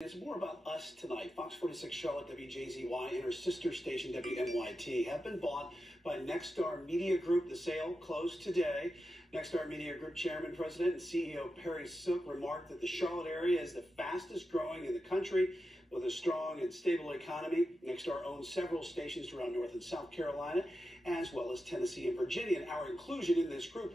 It's more about us tonight. Fox 46 Charlotte WJZY and her sister station WMYT have been bought by Nexstar Media Group. The sale closed today. Nexstar Media Group Chairman, President, and CEO Perry Sook remarked that the Charlotte area is the fastest growing in the country with a strong and stable economy. Nexstar owns several stations around North and South Carolina, as well as Tennessee and Virginia. And our inclusion in this group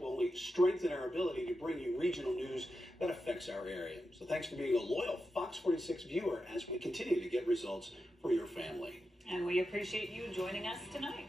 will only strengthen our ability to bring you regional news that affects our area. So thanks for being a loyal Fox 46 viewer as we continue to get results for your family. And we appreciate you joining us tonight.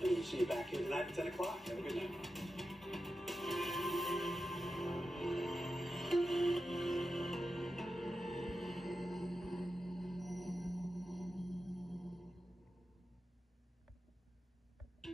And we'll see you back here tonight at 10 o'clock. Have a good night.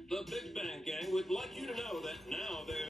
The Big Bang Gang would like